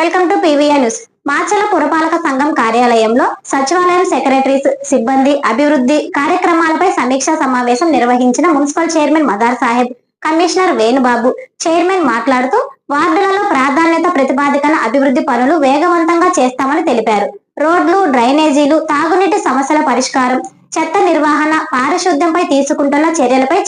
Welcome to PVR news. Machala పురపాలక సంఘం కార్యాలయంలో సచివాలయం సెక్రటరీస్ సిబ్బంది అభివృద్ధి కార్యక్రమాలపై సమీక్షా సమావేశం నిర్వహించిన municipal chairman Madar Saheb commissioner Venubabu chairman మాట్లాడుతూ వార్డులలో ప్రాధాన్యత ప్రతిపాదికన అభివృద్ధి పనులు వేగవంతంగా చేస్తామని తెలిపారు. రోడ్లు డ్రైనేజీలు తాగునీటి సమస్యల పరిష్కారం చెత్త నిర్వహణ పారిశుద్ధ్యంపై తీసుకుంటున్న చర్యలపై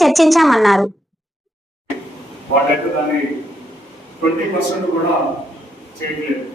చర్చించామన్నారు. వాళ్ళైతే దాన్ని ట్వంటీ పర్సెంట్ కూడా చేయట్లేదు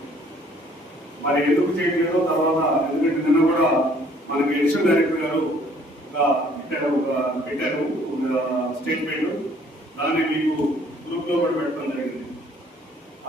మరి ఎందుకు చేయట్లేదో తర్వాత ఎందుకంటే నిన్న కూడా మనకి ఎడిషనల్ డైరెక్టర్ గారు ఒక పెట్టారు ఒక పెట్టారు స్టేట్మెంట్ దాన్ని మీకు గ్రూప్లో కూడా పెట్టడం జరిగింది.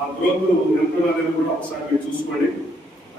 ఆ గ్రూప్ ఎంత అనేది కూడా ఒకసారి మీరు చూసుకోండి.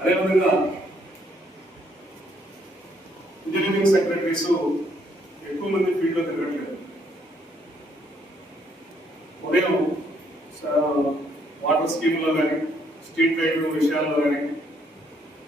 అదేవిధంగా ఇంజనీరింగ్ సెక్రటరీస్ ఎక్కువ మంది ఫీల్డ్లో తిరగట్లేదు. ఉదయం వాటర్ స్కీమ్లో కానీ స్ట్రీట్ లైట్లు విషయాల్లో కానీ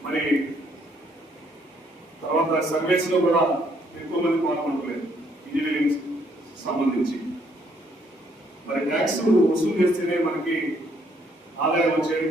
మరి తర్వాత సర్వీస్లో కూడా ఎక్కువ మంది పాల్గొనట్లేదు ఇంజనీరింగ్ సంబంధించి. మరి ట్యాక్స్ వసూలు చేస్తేనే మనకి ఆదాయం వచ్చేది.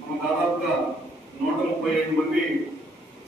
మనం దాదాపుగా నూట ముప్పై ఐదు మంది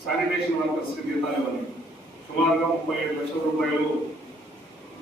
శానిటేషన్ వర్కర్స్ జీతాలు సుమారుగా ముప్పై ఏడు లక్షల రూపాయలు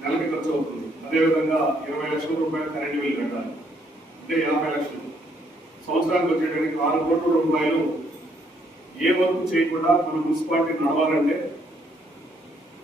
నెలకి ఖర్చు అవుతుంది. అదేవిధంగా ఇరవై లక్షల రూపాయలు కరెంటు బిల్ కట్టాలి. అంటే యాభై లక్షలు. సంవత్సరానికి వచ్చేటానికి ఆరు కోట్ల రూపాయలు ఏ వర్క్ చేయకుండా మన మున్సిపాలిటీ నడవాలంటే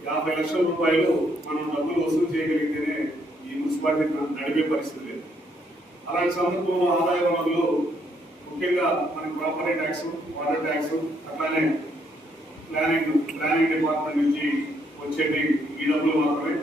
యాభై లక్షల రూపాయలు మనం డబ్బులు వసూలు చేయగలిగితేనే ఈ మున్సిపాలిటీ నడిపే పరిస్థితి లేదు. అలాంటి సందర్భంలో ఆదాయ వనరులు ముఖ్యంగా మనకి ప్రాపర్టీ ట్యాక్స్ వాటర్ ట్యాక్స్ అట్లానే ప్లానింగ్ ప్లానింగ్ డిపార్ట్మెంట్ నుంచి వచ్చేటి ఈ డబ్బులు మాత్రమే.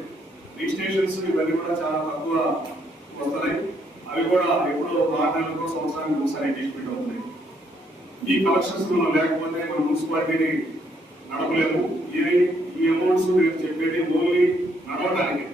రిజిస్ట్రేషన్స్ ఇవన్నీ కూడా చాలా తక్కువ అవి కూడా ఎప్పుడో ఆరు నెలలకు సంవత్సరానికి ఒకసారి ఎంగేజ్మెంట్ అవుతున్నాయి ఈ కలెక్షన్స్ మనం లేకపోతే మన మున్సిపాలిటీని నడపలేము. ఇది ఈ అమౌంట్స్ నేను చెప్పేది ఓన్లీ నడవడానికి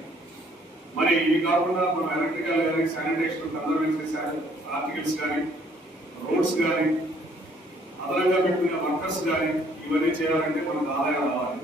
మరి ఇవి కాకుండా మనం ఎలక్ట్రికల్ కానీ శానిటేషన్ కన్జర్వేషన్ ఆర్టికల్స్ కానీ రోడ్స్ కానీ అదనంగా పెట్టుకునే వర్కర్స్ కానీ ఇవన్నీ చేయాలంటే మనకు ఆదాయం రావాలి.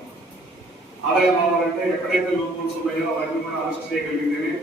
ఆదాయం రావాలంటే ఎక్కడైతే లోపల్స్ ఉన్నాయో అవన్నీ మనం అరెస్ట్ చేయగలిగితేనే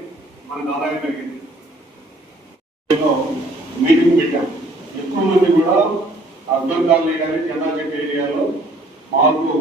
మనకు ఆదాయం కలిగింది మీటింగ్ పెట్టాం. ఎక్కువ మంది కూడా అర్బన్ కాలనీ కానీ జెండా ఏరియాలో మాకు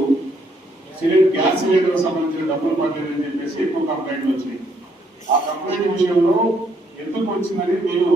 సిలిండర్ గ్యాస్ సిలిండర్ సంబంధించిన డబ్బులు పడలేదని చెప్పేసి ఎక్కువ కంప్లైంట్లు వచ్చినాయి. ఆ కంప్లైంట్ విషయంలో ఎందుకు వచ్చిందని మీరు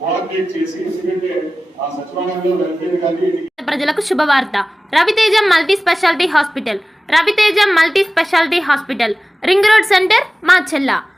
కోఆర్డినేట్ చేసి ఎందుకంటే ఆ సచివాలయంలో వెల్ఫేర్ కానీ ప్రజలకు శుభవార్త. Raviteja multi speciality hospital. Raviteja multi speciality hospital. Ring road centre మా చెల్లా